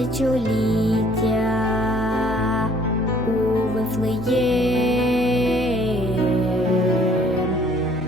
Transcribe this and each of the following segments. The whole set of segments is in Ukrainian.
тисячоліття у Вифлеєм.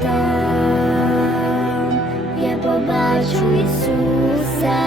Там я побачу Ісуса,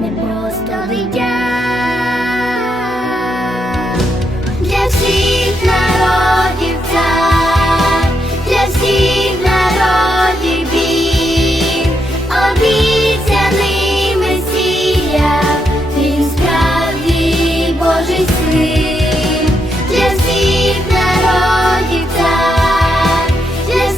не просто дитя для всіх нас.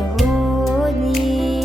сьогодні,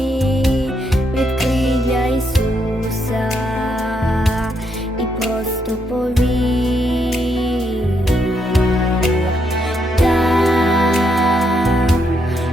відкрий для Ісуса і просто повір. Там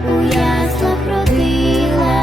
у яслах родилась,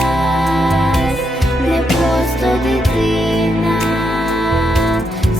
не просто дитина,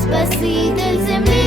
спаситель землі.